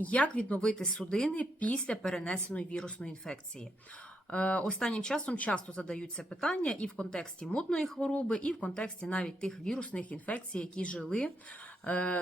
Як відновити судини після перенесеної вірусної інфекції? Е, Останнім часом часто задаються питання і в контексті модної хвороби, і в контексті навіть тих вірусних інфекцій, які жили,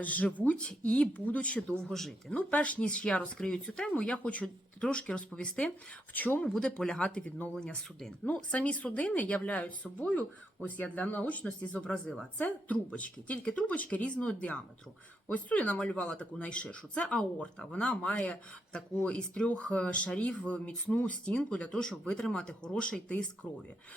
живуть і будуть ще довго жити. Ну, перш ніж я розкрию цю тему, я хочу трошки розповісти, в чому буде полягати відновлення судин. Ну, самі судини являють собою, ось я для наочності зобразила, це трубочки, тільки трубочки різного діаметру. Ось цю я намалювала таку найширшу. Це аорта. Вона має таку із трьох е, шарів міцну стінку для того, щоб витримати хороший тиск крові.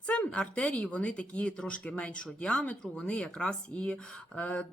Це артерії, вони такі трошки меншого діаметру, вони якраз і е,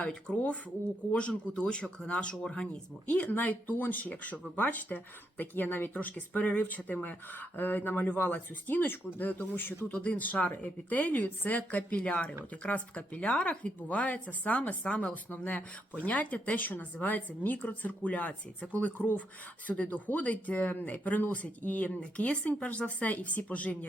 доставляють кров у кожен куточок нашого організму. І найтонші, якщо ви бачите, такі я навіть трошки з переривчатими е, намалювала цю стіночку, тому що тут один шар епітелію це капіляри. От якраз в капілярах відбувається саме саме основне поняття, те, що називається мікроциркуляції. Це коли кров сюди доходить, е, переносить і кисень, перш за все, і всі поживні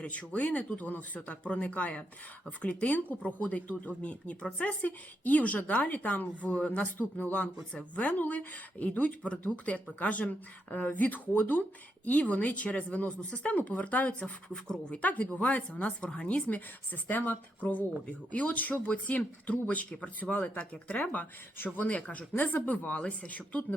речовини. Тут воно все так проникає в клітинку, проходить тут обмітні процеси, і вже далі там в наступну ланку це в венули йдуть продукти, як ми кажемо, е, відходу, і вони через венозну систему повертаються в, кров. І так відбувається у нас в організмі система кровообігу. І от щоб оці трубочки працювали так, як треба, щоб вони як кажуть не забивалися, щоб тут не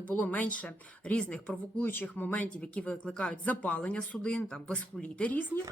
було менше різних провокуючих моментів, які викликають запалення судин, там вескуліти різні.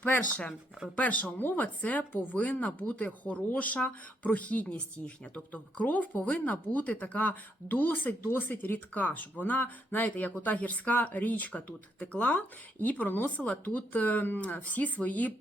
Перше, перша умова це повинна бути хороша прохідність їхня. Тобто кров повинна бути така досить-досить рідка, щоб вона, знаєте, як ота гірська річка тут текла і проносила тут ем, всі свої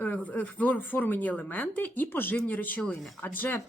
е, формені елементи і поживні речовини. Адже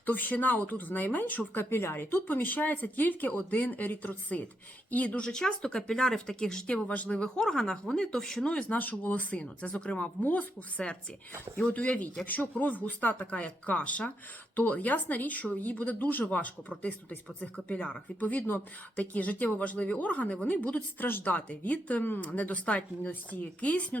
товщина отут в найменшу в капілярі, тут поміщається тільки один еритроцит. І дуже часто капіляри в таких життєво важливих органах вони товщиною з нашу волосину. Це, зокрема, в мозку, в серці. І от уявіть, якщо кров густа, така як каша, то ясна річ, що їй буде дуже важко протиснутись по цих капілярах. Відповідно, такі життєво важливі органи вони будуть страждати від ем, недостатності кисню,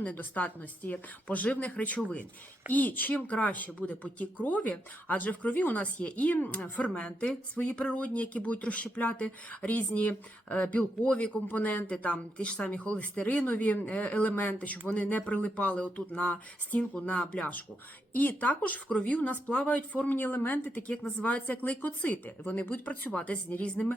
недостатності поживних речовин. І чим краще буде потік крові, адже в крові у нас є і ферменти свої природні, які будуть розщепляти різні е, білкові компоненти, там ті ж самі холестеринові е, елементи, щоб вони не прилипали отут на стінку на бляшку. І також в крові у нас плавають формені елементи, такі як називаються клейкоцити. Вони будуть працювати з різними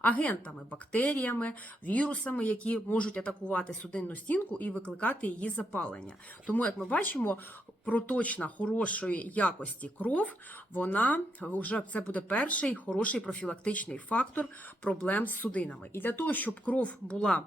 агентами, бактеріями, вірусами, які можуть атакувати судинну стінку і викликати її запалення. Тому, як ми бачимо, проточна хорошої якості кров, вона вже це буде перший хороший профілактичний фактор проблем з судинами. І для того, щоб кров була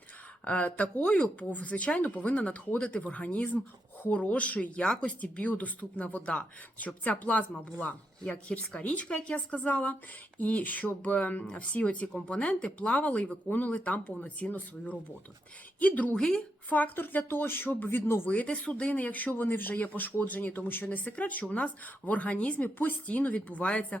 е, такою, звичайно, повинна надходити в організм хорошої якості біодоступна вода, щоб ця плазма була як гірська річка, як я сказала, і щоб е, всі оці компоненти плавали і виконували там повноцінно свою роботу. І другий фактор для того, щоб відновити судини, якщо вони вже є пошкоджені, тому що не секрет, що у нас в організмі постійно відбувається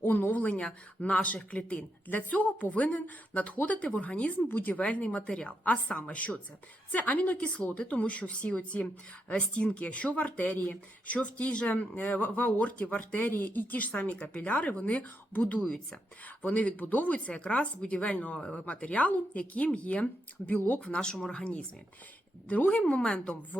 оновлення наших клітин. Для цього повинен надходити в організм будівельний матеріал. А саме що це? Це амінокислоти, тому що всі оці е, стінки, що в артерії, що в тій же е, в аорті, в артерії, і ті ж самі капіляри, вони будуються. Вони відбудовуються якраз з будівельного е, матеріалу, яким є білок в нашому організмі. Другим моментом в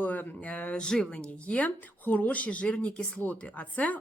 е, живленні є хороші жирні кислоти, а це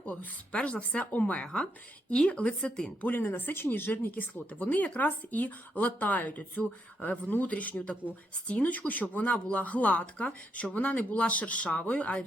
перш за все омега і лецитин, поліненасичені жирні кислоти. Вони якраз і латають оцю е, внутрішню таку стіночку, щоб вона була гладка, щоб вона не була шершавою. А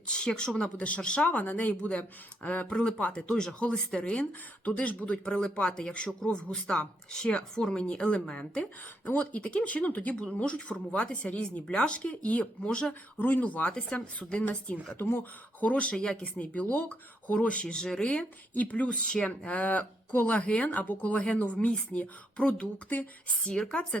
якщо вона буде шершава, на неї буде е, прилипати той же холестерин, туди ж будуть прилипати, якщо кров густа, ще формені елементи. От і таким чином тоді можуть формуватися різні бляшки і може руйнуватися судинна стінка. Тому хороший якісний білок, хороші жири і плюс ще е, колаген або колагеновмісні продукти, сірка це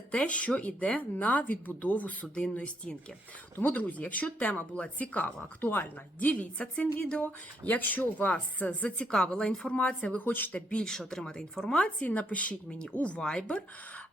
те, що йде на відбудову судинної стінки. Тому, друзі, якщо тема була цікава, актуальна, діліться цим відео. Якщо вас зацікавила інформація, ви хочете більше отримати інформації, напишіть мені у Viber,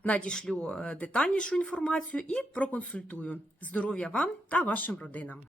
надішлю е, детальнішу інформацію і проконсультую. Здоров'я вам та вашим родинам!